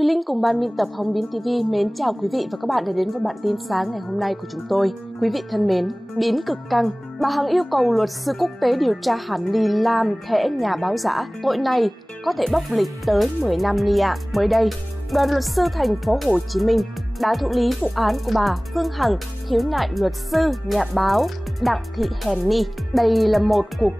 Huy Linh cùng ban biên tập Hồng Biến TV mến chào quý vị và các bạn đã đến với bản tin sáng ngày hôm nay của chúng tôi. Quý vị thân mến, biến cực căng, bà Hằng yêu cầu luật sư quốc tế điều tra Hàn Ni làm thẻ nhà báo giả. Tội này có thể bốc lịch tới 10 năm ni ạ. Mới đây, đoàn luật sư thành phố Hồ Chí Minh đã thụ lý vụ án của bà Phương Hằng khiếu nại luật sư, nhà báo Đặng Thị Hèn Ni. Đây là một cuộc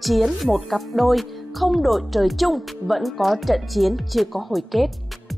chiến, một cặp đôi, không đội trời chung, vẫn có trận chiến chưa có hồi kết.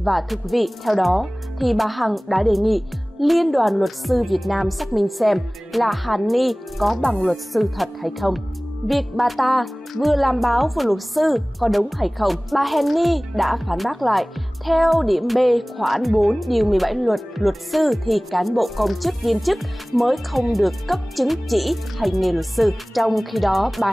Và thưa quý vị, theo đó thì bà Hằng đã đề nghị Liên đoàn luật sư Việt Nam xác minh xem là Hàn Ni có bằng luật sư thật hay không. Việc bà ta vừa làm báo vừa luật sư có đúng hay không? Bà Henny đã phản bác lại. Theo điểm B khoản 4 điều 17 luật luật sư thì cán bộ công chức viên chức mới không được cấp chứng chỉ hành nghề luật sư. Trong khi đó, bà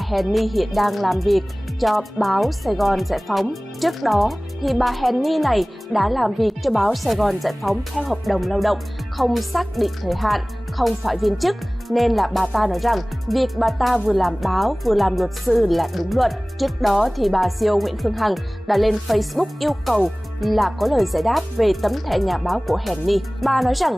Henny hiện đang làm việc cho báo Sài Gòn Giải Phóng. Trước đó thì bà Henny này đã làm việc cho báo Sài Gòn Giải Phóng theo hợp đồng lao động, không xác định thời hạn, không phải viên chức nên là bà ta nói rằng việc bà ta vừa làm báo vừa làm luật sư là đúng luật. Trước đó thì bà CEO Nguyễn Phương Hằng đã lên Facebook yêu cầu là có lời giải đáp về tấm thẻ nhà báo của Henny. Bà nói rằng,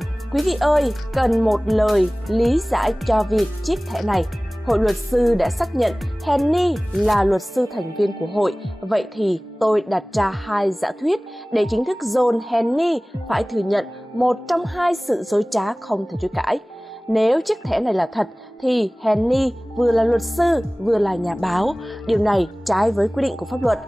quý vị ơi, cần một lời lý giải cho việc chiếc thẻ này. Hội luật sư đã xác nhận Henny là luật sư thành viên của hội. Vậy thì tôi đặt ra hai giả thuyết để chính thức John Henny phải thừa nhận một trong hai sự dối trá không thể chối cãi. Nếu chiếc thẻ này là thật, thì Henny vừa là luật sư, vừa là nhà báo. Điều này trái với quy định của pháp luật.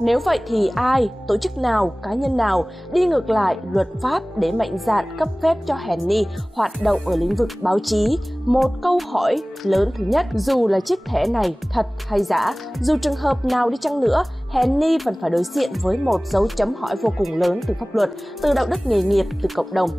Nếu vậy thì ai, tổ chức nào, cá nhân nào đi ngược lại luật pháp để mạnh dạn cấp phép cho Henny hoạt động ở lĩnh vực báo chí? Một câu hỏi lớn thứ nhất, dù là chiếc thẻ này thật hay giả, dù trường hợp nào đi chăng nữa, Henny vẫn phải đối diện với một dấu chấm hỏi vô cùng lớn từ pháp luật, từ đạo đức nghề nghiệp, từ cộng đồng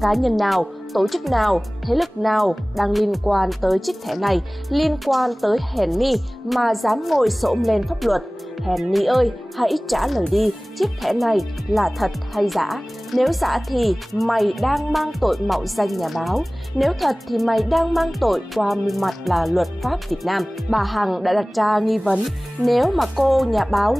cá nhân nào, tổ chức nào, thế lực nào đang liên quan tới chiếc thẻ này, liên quan tới Henny mà dám ngồi xổm lên pháp luật. Henny ơi, hãy trả lời đi, chiếc thẻ này là thật hay giả? Nếu giả thì mày đang mang tội mạo danh nhà báo, nếu thật thì mày đang mang tội qua mặt là luật pháp Việt Nam. Bà Hằng đã đặt ra nghi vấn, nếu mà cô nhà báo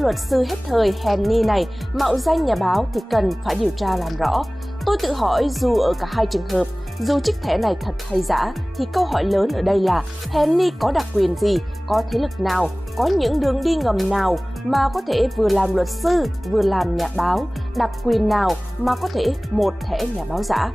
luật sư hết thời Henny này mạo danh nhà báo thì cần phải điều tra làm rõ. Tôi tự hỏi dù ở cả hai trường hợp, dù chiếc thẻ này thật hay giả, thì câu hỏi lớn ở đây là Henny có đặc quyền gì, có thế lực nào, có những đường đi ngầm nào mà có thể vừa làm luật sư, vừa làm nhà báo, đặc quyền nào mà có thể một thẻ nhà báo giả.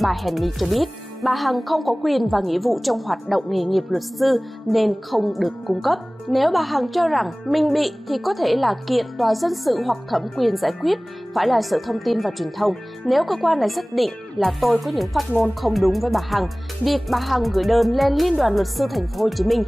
Bà Henny cho biết, bà Hằng không có quyền và nghĩa vụ trong hoạt động nghề nghiệp luật sư nên không được cung cấp. Nếu bà Hằng cho rằng mình bị thì có thể là kiện tòa dân sự hoặc thẩm quyền giải quyết, phải là Sở Thông tin và Truyền thông. Nếu cơ quan này xác định là tôi có những phát ngôn không đúng với bà Hằng, việc bà Hằng gửi đơn lên Liên đoàn luật sư thành phố Hồ Chí Minh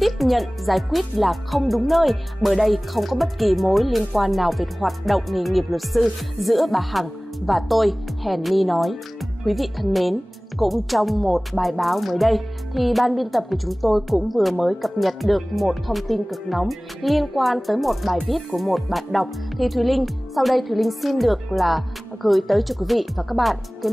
tiếp nhận giải quyết là không đúng nơi bởi đây không có bất kỳ mối liên quan nào về hoạt động nghề nghiệp luật sư giữa bà Hằng và tôi, Hèn Ni nói. Quý vị thân mến, cũng trong một bài báo mới đây, thì ban biên tập của chúng tôi cũng vừa mới cập nhật được một thông tin cực nóng liên quan tới một bài viết của một bạn đọc thì Thùy Linh, sau đây Thùy Linh xin được là gửi tới cho quý vị và các bạn cái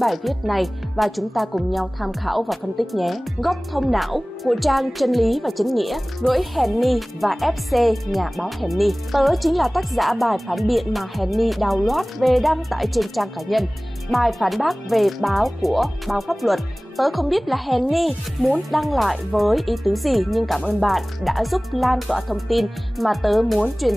bài viết này và chúng ta cùng nhau tham khảo và phân tích nhé. Góc thông não của trang Chân lý và Chính nghĩa với Henny và FC nhà báo Henny. Tớ chính là tác giả bài phản biện mà Henny download về đăng tải trên trang cá nhân bài phản bác về báo của báo pháp luật. Tớ không biết là Henny muốn đăng lại với ý tứ gì nhưng cảm ơn bạn đã giúp lan tỏa thông tin mà tớ muốn truyền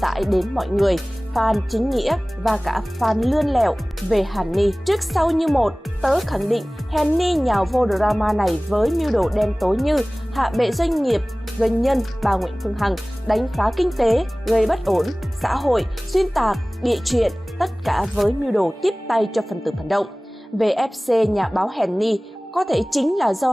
tải đến mọi người fan chính nghĩa và cả fan lươn lẹo về Hàn Ni. Trước sau như một, tớ khẳng định Henny nhào vô drama này với mưu đồ đen tối như hạ bệ doanh nghiệp, doanh nhân bà Nguyễn Phương Hằng, đánh phá kinh tế, gây bất ổn, xã hội, xuyên tạc, địa chuyện, tất cả với mưu đồ tiếp tay cho phần tử phản động. Về FC nhà báo Henny có thể chính là do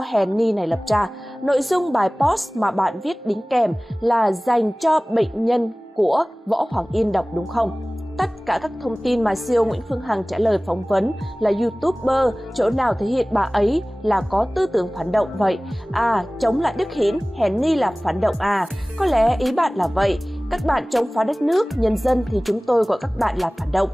Henny này lập ra. Nội dung bài post mà bạn viết đính kèm là dành cho bệnh nhân của Võ Hoàng Yên đọc đúng không? Tất cả các thông tin mà CEO Nguyễn Phương Hằng trả lời phỏng vấn là YouTuber, chỗ nào thể hiện bà ấy là có tư tưởng phản động vậy? À, chống lại Đức Hiển, Henny là phản động à? Có lẽ ý bạn là vậy các bạn chống phá đất nước, nhân dân thì chúng tôi gọi các bạn là phản động.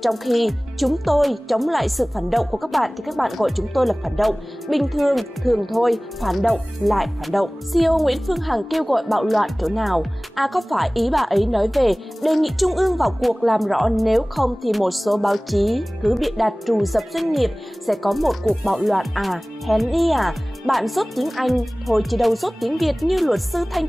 Trong khi chúng tôi chống lại sự phản động của các bạn thì các bạn gọi chúng tôi là phản động. Bình thường, thường thôi, phản động lại phản động. CEO Nguyễn Phương Hằng kêu gọi bạo loạn chỗ nào? À có phải ý bà ấy nói về đề nghị Trung ương vào cuộc làm rõ nếu không thì một số báo chí cứ bị đặt trù dập doanh nghiệp sẽ có một cuộc bạo loạn à, hèn đi à, bạn rốt tiếng Anh, thôi chứ đâu rốt tiếng Việt như luật sư Thanh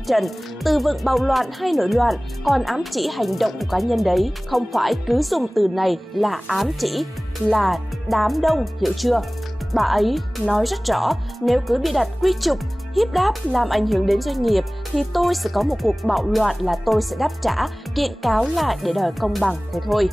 Trần, từ vựng bạo loạn hay nổi loạn, còn ám chỉ hành động của cá nhân đấy, không phải cứ dùng từ này là ám chỉ, là đám đông, hiểu chưa? Bà ấy nói rất rõ, nếu cứ bị đặt quy trục, hiếp đáp làm ảnh hưởng đến doanh nghiệp thì tôi sẽ có một cuộc bạo loạn là tôi sẽ đáp trả, kiện cáo lại để đòi công bằng thế thôi.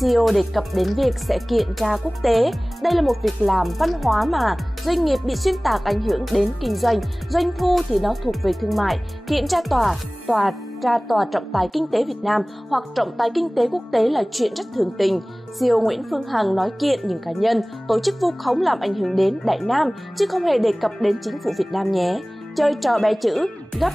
CEO đề cập đến việc sẽ kiện ra quốc tế. Đây là một việc làm văn hóa mà doanh nghiệp bị xuyên tạc ảnh hưởng đến kinh doanh, doanh thu thì nó thuộc về thương mại. Kiện ra tòa, tòa ra tòa trọng tài kinh tế Việt Nam hoặc trọng tài kinh tế quốc tế là chuyện rất thường tình. CEO Nguyễn Phương Hằng nói kiện những cá nhân, tổ chức vu khống làm ảnh hưởng đến Đại Nam chứ không hề đề cập đến chính phủ Việt Nam nhé. Chơi trò bé chữ, gắp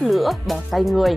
lửa bỏ tay người.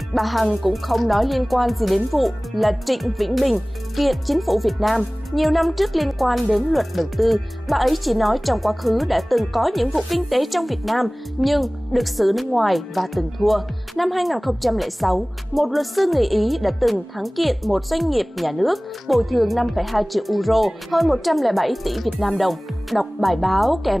Bà Hằng cũng không nói liên quan gì đến vụ là Trịnh Vĩnh Bình kiện chính phủ Việt Nam nhiều năm trước liên quan đến luật đầu tư. Bà ấy chỉ nói trong quá khứ đã từng có những vụ kinh tế trong Việt Nam nhưng được xử nước ngoài và từng thua. Năm 2006, một luật sư người Ý đã từng thắng kiện một doanh nghiệp nhà nước bồi thường 5,2 triệu euro, hơn 107 tỷ Việt Nam đồng. Đọc bài báo kèm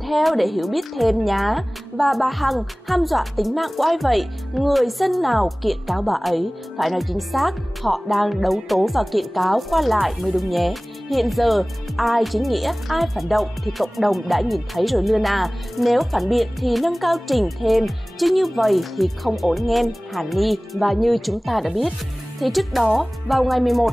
theo để hiểu biết thêm nhá. Và bà Hằng ham dọa tính mạng của ai vậy? Người dân nào kiện cáo bà ấy? Phải nói chính xác, họ đang đấu tố và kiện cáo qua lại mới đúng nhé. Hiện giờ, ai chính nghĩa, ai phản động thì cộng đồng đã nhìn thấy rồi lươn à. Nếu phản biện thì nâng cao trình thêm, chứ như vậy thì không ổn nghen, hàn ni. Và như chúng ta đã biết, thì trước đó, vào ngày 11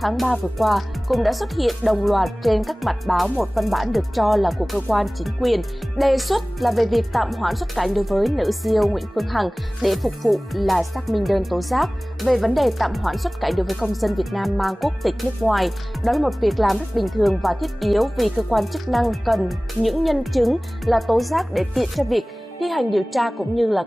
tháng 3 vừa qua, cũng đã xuất hiện đồng loạt trên các mặt báo một văn bản được cho là của cơ quan chính quyền đề xuất là về việc tạm hoãn xuất cảnh đối với nữ CEO Nguyễn Phương Hằng để phục vụ là xác minh đơn tố giác về vấn đề tạm hoãn xuất cảnh đối với công dân Việt Nam mang quốc tịch nước ngoài. Đó là một việc làm rất bình thường và thiết yếu vì cơ quan chức năng cần những nhân chứng là tố giác để tiện cho việc thi hành điều tra cũng như là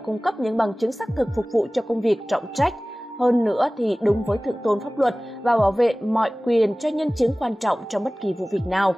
cung cấp những bằng chứng xác thực phục vụ cho công việc trọng trách hơn nữa thì đúng với thượng tôn pháp luật và bảo vệ mọi quyền cho nhân chứng quan trọng trong bất kỳ vụ việc nào.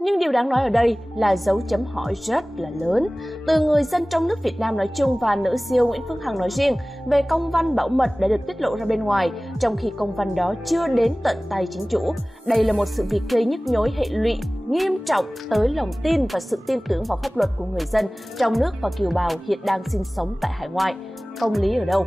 Nhưng điều đáng nói ở đây là dấu chấm hỏi rất là lớn từ người dân trong nước Việt Nam nói chung và nữ siêu Nguyễn Phương Hằng nói riêng về công văn bảo mật đã được tiết lộ ra bên ngoài, trong khi công văn đó chưa đến tận tay chính chủ. Đây là một sự việc gây nhức nhối hệ lụy nghiêm trọng tới lòng tin và sự tin tưởng vào pháp luật của người dân trong nước và kiều bào hiện đang sinh sống tại hải ngoại. Công lý ở đâu?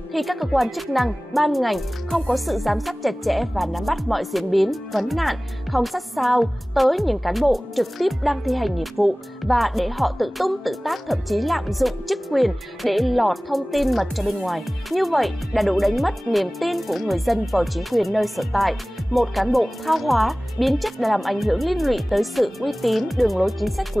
Khi các cơ quan chức năng, ban ngành không có sự giám sát chặt chẽ và nắm bắt mọi diễn biến, vấn nạn, không sát sao tới những cán bộ trực tiếp đang thi hành nghiệp vụ và để họ tự tung tự tác thậm chí lạm dụng chức quyền để lọt thông tin mật cho bên ngoài. Như vậy đã đủ đánh mất niềm tin của người dân vào chính quyền nơi sở tại. Một cán bộ thao hóa, biến chất đã làm ảnh hưởng liên lụy tới sự uy tín, đường lối chính sách của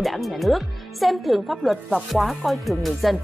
đảng nhà nước, xem thường pháp luật và quá coi thường người dân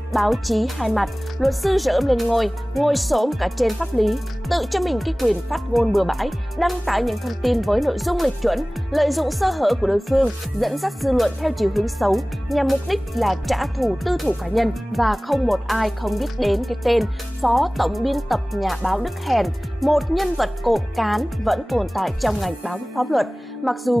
báo chí hai mặt, luật sư rỡm lên ngôi, ngồi xổm cả trên pháp lý, tự cho mình cái quyền phát ngôn bừa bãi, đăng tải những thông tin với nội dung lệch chuẩn, lợi dụng sơ hở của đối phương, dẫn dắt dư luận theo chiều hướng xấu, nhằm mục đích là trả thù tư thủ cá nhân và không một ai không biết đến cái tên Phó Tổng biên tập nhà báo Đức Hèn, một nhân vật cộm cán vẫn tồn tại trong ngành báo pháp luật. Mặc dù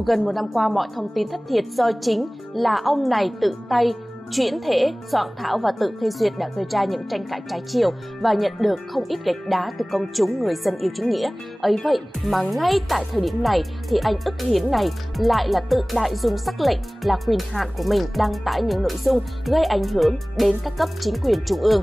gần một năm qua mọi thông tin thất thiệt do chính là ông này tự tay chuyển thể, soạn thảo và tự phê duyệt đã gây ra những tranh cãi trái chiều và nhận được không ít gạch đá từ công chúng người dân yêu chính nghĩa. Ấy vậy mà ngay tại thời điểm này thì anh ức hiến này lại là tự đại dùng sắc lệnh là quyền hạn của mình đăng tải những nội dung gây ảnh hưởng đến các cấp chính quyền trung ương.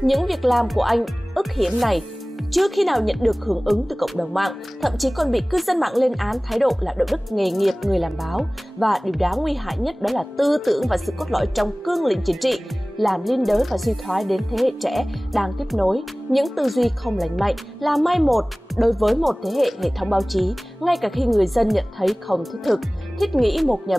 Những việc làm của anh ức hiến này chưa khi nào nhận được hưởng ứng từ cộng đồng mạng, thậm chí còn bị cư dân mạng lên án thái độ là đạo đức nghề nghiệp người làm báo. Và điều đáng nguy hại nhất đó là tư tưởng và sự cốt lõi trong cương lĩnh chính trị làm liên đới và suy thoái đến thế hệ trẻ đang tiếp nối. Những tư duy không lành mạnh là mai một đối với một thế hệ hệ thống báo chí ngay cả khi người dân nhận thấy không thiết thực thiết nghĩ một nhà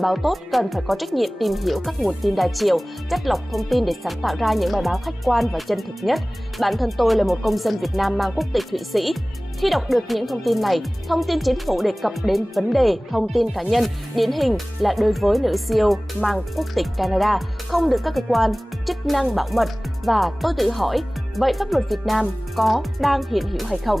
báo tốt cần phải có trách nhiệm tìm hiểu các nguồn tin đa chiều chất lọc thông tin để sáng tạo ra những bài báo khách quan và chân thực nhất. Bản thân tôi là một công dân việt nam mang quốc tịch thụy sĩ. Khi đọc được những thông tin này, thông tin chính phủ đề cập đến vấn đề thông tin cá nhân, điển hình là đối với nữ CEO mang quốc tịch Canada không được các cơ quan chức năng bảo mật. Và tôi tự hỏi Vậy pháp luật Việt Nam có đang hiện hữu hay không?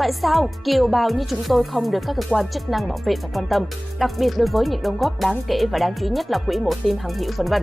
Tại sao kiều bào như chúng tôi không được các cơ quan chức năng bảo vệ và quan tâm, đặc biệt đối với những đóng góp đáng kể và đáng chú ý nhất là quỹ mổ tim hàng hữu vân vân.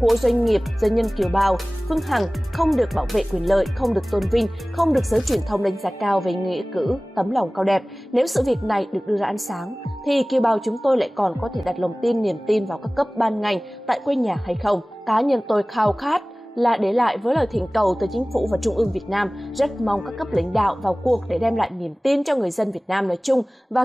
của doanh nghiệp, doanh nhân kiều bào, Phương Hằng không được bảo vệ quyền lợi, không được tôn vinh, không được giới truyền thông đánh giá cao về nghĩa cử, tấm lòng cao đẹp. Nếu sự việc này được đưa ra ánh sáng, thì kiều bào chúng tôi lại còn có thể đặt lòng tin, niềm tin vào các cấp ban ngành tại quê nhà hay không? Cá nhân tôi khao khát là để lại với lời thỉnh cầu từ chính phủ và Trung ương Việt Nam, rất mong các cấp lãnh đạo vào cuộc để đem lại niềm tin cho người dân Việt Nam nói chung và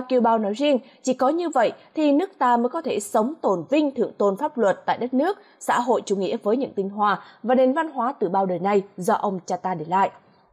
kiều bào nói riêng. Chỉ có như vậy thì nước ta mới có thể sống tồn vinh thượng tôn pháp luật tại đất nước, xã hội chủ nghĩa với những tinh hoa và nền văn hóa từ bao đời nay do ông cha ta để lại.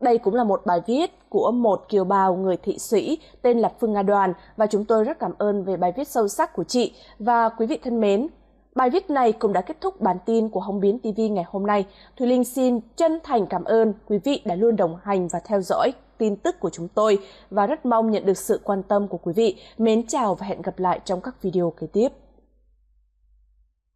Đây cũng là một bài viết của một kiều bào người thị sĩ tên là Phương Nga Đoàn và chúng tôi rất cảm ơn về bài viết sâu sắc của chị. Và quý vị thân mến, Bài viết này cũng đã kết thúc bản tin của Hồng Biến TV ngày hôm nay. Thùy Linh xin chân thành cảm ơn quý vị đã luôn đồng hành và theo dõi tin tức của chúng tôi và rất mong nhận được sự quan tâm của quý vị. Mến chào và hẹn gặp lại trong các video kế tiếp.